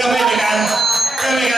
พื่อไม่เป็นการ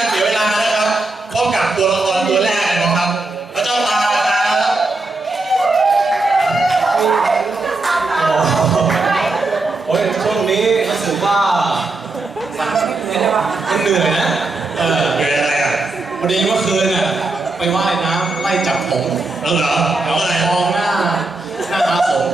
เสียเวลานะครับพบกับตัวละครตัวแรกนะครับพระเจ้าตาครับ โอ้ยช่วงนี้รู้สึกว่ามันมันเหนื่อยนะ เออ เกิดอะไรอะ พอดีเมื่อคืนน่ะไปว่ายน้ำไล่จับผม เอาเหรอเอาอะไร มองหน้าหน้าตาผม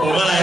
ผมอะไร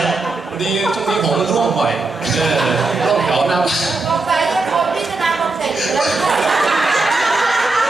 พอดีช่วงนี้ผมมันร่วงบ่อย เออร่วงแถวหน้าบ้าน สงสัยจะคนพิจารณาคอนเซ็ปต์อยู่แล้ว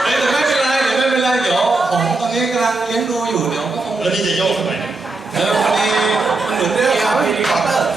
เอ้ยแต่ไม่เป็นไรเดี๋ยวไม่เป็นไรเดี๋ยวผมตอนนี้กำลังเลี้ยงดูอยู่เดี๋ยวก็คง แล้วนี่จะโยกทำไมเนี่ย เออพอดีมันเหมือนเรื่องครับพีดีคอปเตอร์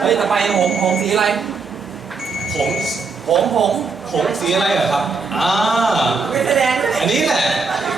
เฮ้ยต่อไปหงหงสีอะไร ผม หงห งผมสีอะไรเหรอครับ อ่า ไม่แสดงด้วยอันนี้แหละ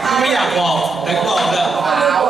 ที่ไม่อยากบอกแต่ก็บอกเด้อ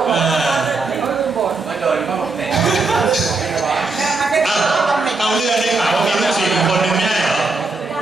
เออเอาเอาเรื่องได้ข่าวว่ามีลูกศิษย์อยู่คนหนึงไม่ใช่เหรอ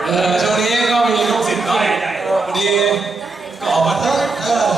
เออช่วงนี้ก็มีลูกศิษย์ก็พอดีก็ออกมาเถอะเออ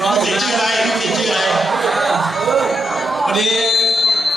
รอ ลูก สิ ศิษย์ นะ ชื่ออะไรลูกศิษย์ชื่ออะไร พอดี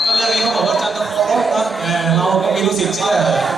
ก็เรื่องนี้เขาบอกว่าจันทโครบนะเออเราก็มีลูกศิษย์ชื่อ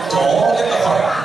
โจเล็กตะขบ อะ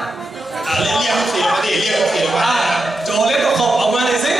เรียกเรียกลูกศิษย์มาดิเรียกลูกศิษย์มา อ่าโจเล็กตะขบออกมาเลยสิ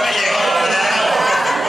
ไม่เองก็บอกไปแล้ว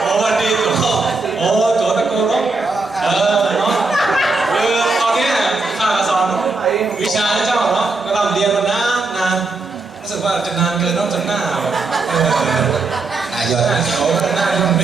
โอ้วันดีโจโอ้โจตะโกรบเออเนาะคือตอนนี้ข้าก็สอนวิชาให้เจ้าเนาะก็เราเรียนมานานนานรู้สึกว่าจะนานเกินต้องจนหน้าแบบเออ นายก หน้าเขียวหน้าย่นไป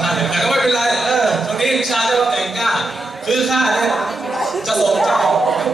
หน้าเขียวแต่ก็ไม่เป็นไร เออช่วงนี้วิชาเจ้าแต่งกล้า คือข้าเนี่ยจะส่งเจ้า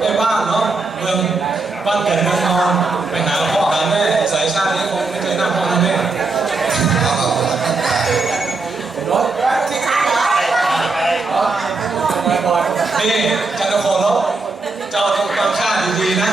ไปบ้านเนาะ เมืองบ้านเกิดเมืองนอน ไปหาพ่อหาแม่สายชาตินี้คงไม่เจอหน้าพ่อหน้าแม่ ขอขอบคุณท่านตา นี่จันทโคลบเจ้าต้องฟังข้าดีๆนะ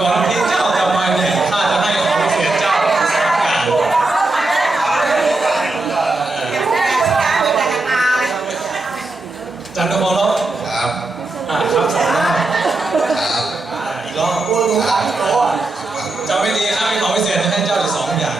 ก่อนที่เจ้าจะไปเนี่ยข้าจะให้ของพิเศษเจ้าสามอย่างจันทโคลบครับอ่าครับสองรอบครับอ่าอีกรอบจะไม่ดีครับมีของพิเศษจะให้เจ้าอีกสองอย่าง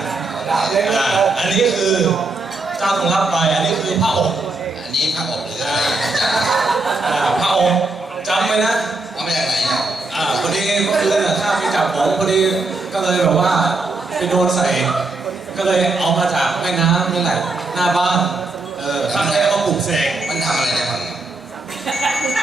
อ่าอันนี้คือเจ้าต้องรับไป อันนี้คือผ้าอบอั นนี้พระอบหรืออะไรอาจารย์อ่าผ้าอบจำไว้นะเอามาจากไหนเนี่ยอ่าพอดีเมื่อคืนน่ะข้าไปจับผมพอดีก็เลยแบบว่าไปโดนใส่ ก็เลยเอามาจากแม่น้ำนี่แหละหน้าบ้านเออข้างในเอามาปลูกเสกมันทำอะไรได้บ้าง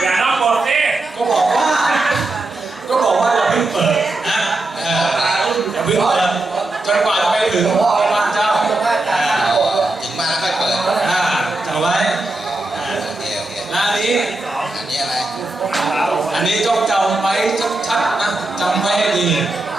อย่านอกบทสิก็บอกว่า ก็บอกว่าอย่าเพิ่งเปิดนะเอออย่าเพิ่งเปิดจนกว่าจะไปถึงบ้านเจ้าอ่า เอาถึงมาแล้วค่อยเปิด อ่าจำไว้ โอเคโอเค ร้านนี้ อันนี้อะไร อันนี้จงจำไว้ชัดๆนะจำไว้ให้ดี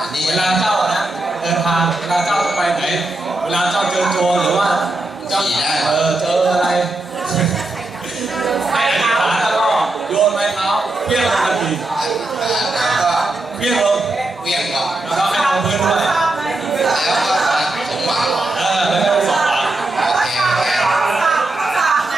อันนี้ เวลาเจ้านะเดินทางเวลาเจ้าจะไปไหน เวลาเจ้าเจอโจรหรือว่าเจ้าเออเจออะไร ให้อธิษฐานแล้วก็โยนไม้เท้าเพี้ยงลงทันที แล้วก็ เพี้ยงลง เวียงก่อน แล้วก็ให้ลงพื้นด้วย แล้วก็สมหวัง เออแล้วก็สองฝา โอเคโอเค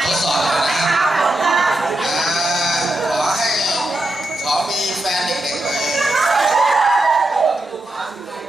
ทดสอบเลยนะครับอ่าขอให้ขอมีแฟนเด็กๆเลย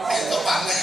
ให้สมหวังเลย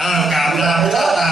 อ้าวกราบลาพระเจ้าตา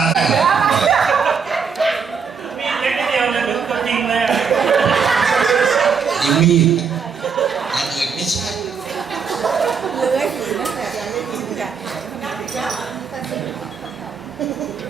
มีเล็กนิดเดียวเลยเหมือนตัวจริงเลยอะ นี่มีดอย่างอื่นไม่ใช่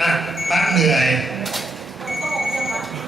อะ ชื่อย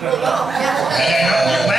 เป็นไรครับหิวไหม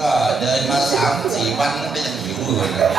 ก็เดินมาสามสี่วันก็ยังหิวอยู่เลย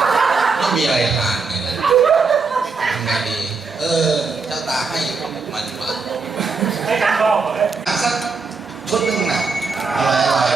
ไม่มีอะไรทานเลยนะทำไงดี เออเจ้าตาให้มันมา ให้กันรอบเลย สักชุดหนึ่งนะอร่อยอร่อย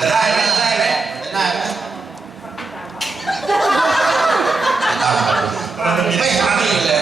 จะได้ไหมจะได้ไหมจะได้ไหมไม่ต้องครับ มันมี ไม่ ไม่ ทำ ทำ อีกเลย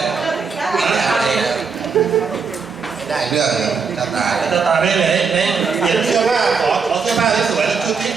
ไม่ได้เลย ได้เรื่องเลยเจ้าตาเจ้าตาได้เลยไหนเปลี่ยนเสื้อผ้าขอขอเสื้อผ้าสวยๆแล้วชุดนี้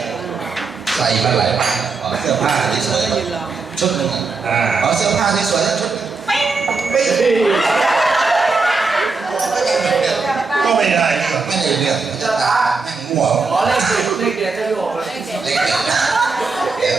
ใส่มาหลายวันขอเสื้อผ้าสวยๆชุดหนึ่งอ่าขอเสื้อผ้าสวยๆชุดหนึ่งไม่ไม่ไม่ได้เรื่องก็ไม่ได้นี่หรอไม่ได้เรื่องเจ้าตาแม่งมั่วอ๋อเลขสิบเลขเดียวจะอยู่เลยเล็กๆเดี๋ยว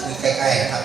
ซื้อใกล้ๆครับ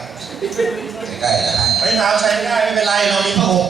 ใกล้ๆนะฮะไม้เท้าใช้ไม่ได้ไม่เป็นไรเรามีผ้าห่ม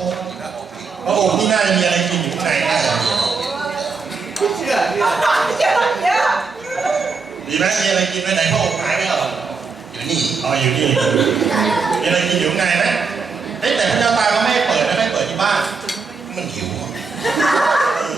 ผ้าห่มที่น่าจะมีอะไรกินอยู่ข้างในน่าน่าจะจะมีมีอะไรกิน มีดีไหมมีอะไรกินไหมไหนพ่อองค์หายไปแหรออยู่นี่อ๋ออยู่นี่มีอะไรกินอยู่ไงไหมเอ้แต่พระเจ้าตายมัไม่เปิดนะไม่เปิดที่บ้าน มันหิวอะ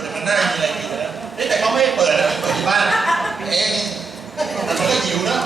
แต่มันน่ามีอะไรกินนะเอ้แต่เขาไม่เปิดนะไม่เปิดที่บ้านเอ๊ะแต่มันก็หิวนะ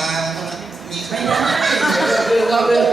มามีใครได้เราเลยเราเลย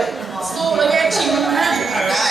สู้แล้วแย่งชิงนะได้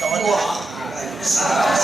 ตอนหัวสาม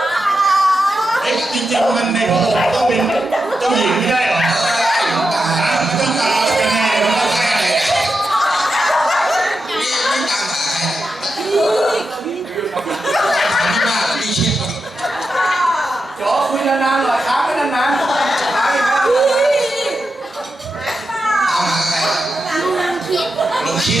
ชี้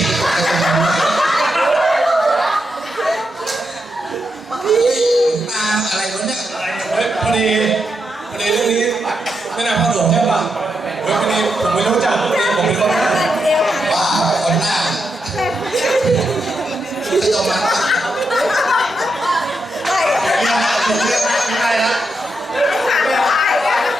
ตามอะไรวะเนี่ยพอดี